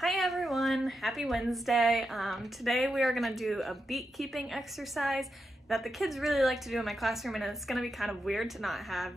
Hi everyone, happy Wednesday. Um, today we are gonna do a beat keeping exercise that the kids really like to do in my classroom and it's gonna be kind of weird to not have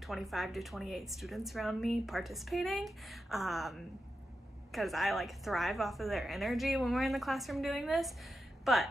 25 to 28 students around me participating because um, I like thrive off of their energy when we're in the classroom doing this. But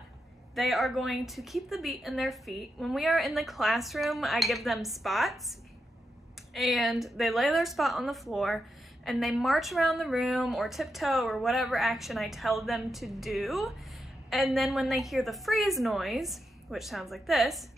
they are going to keep the beat in their feet. When we are in the classroom, I give them spots and they lay their spot on the floor and they march around the room or tiptoe or whatever action I tell them to do. And then when they hear the freeze noise, which sounds like this,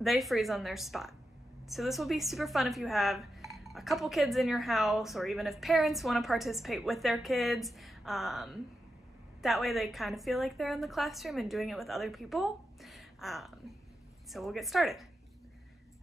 they freeze on their spot. So this will be super fun if you have a couple kids in your house or even if parents want to participate with their kids. Um, that way they kind of feel like they're in the classroom and doing it with other people. Um, so we'll get started.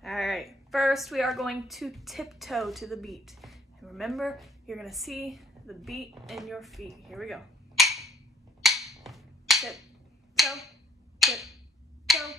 All right, first we are going to tiptoe to the beat. And remember, you're gonna see the beat in your feet. Here we go. Tip, toe, tip, toe.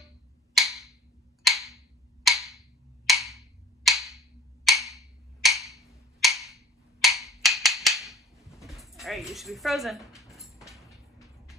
All right, you should be frozen.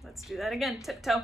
Let's do that again, tiptoe.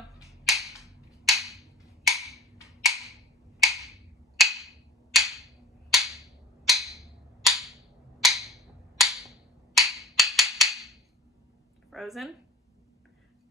Frozen.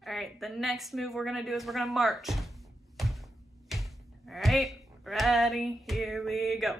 All right, the next move we're gonna do is we're gonna march. All right, ready, here we go.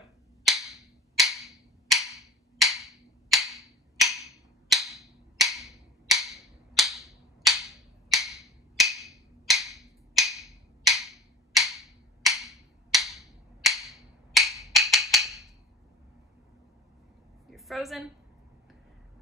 You're frozen.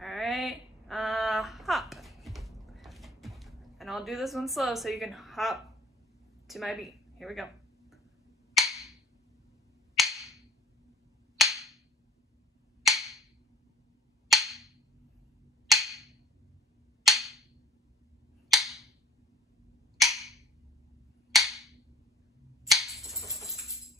All right, uh, hop. And I'll do this one slow so you can hop to my beat. Here we go.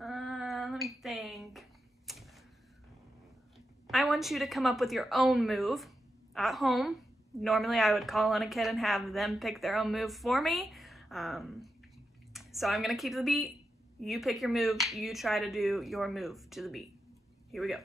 Uh, let me think. I want you to come up with your own move at home. Normally I would call on a kid and have them pick their own move for me. Um, so I'm gonna keep the beat. You pick your move, you try to do your move to the beat. Here we go.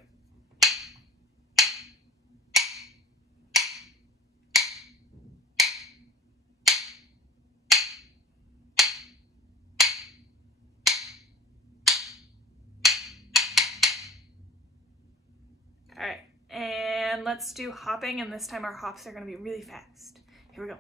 Let's do hopping, and this time our hops are gonna be really fast. Here we go.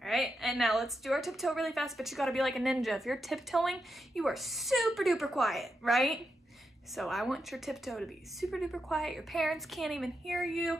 All right, and now let's do our tiptoe really fast, but you gotta be like a ninja. If you're tiptoeing, you are super duper quiet, right? So I want your tiptoe to be super duper quiet. Your parents can't even hear you.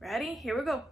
Ready? Here we go.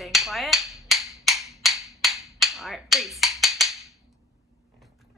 Staying quiet. All right, please.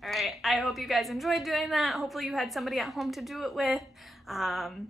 All right, I hope you guys enjoyed doing that. Hopefully you had somebody at home to do it with. Um,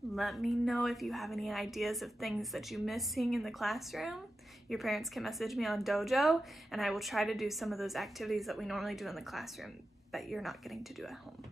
let me know if you have any ideas of things that you miss seeing in the classroom. Your parents can message me on Dojo, and I will try to do some of those activities that we normally do in the classroom that you're not getting to do at home.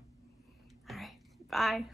All right, bye.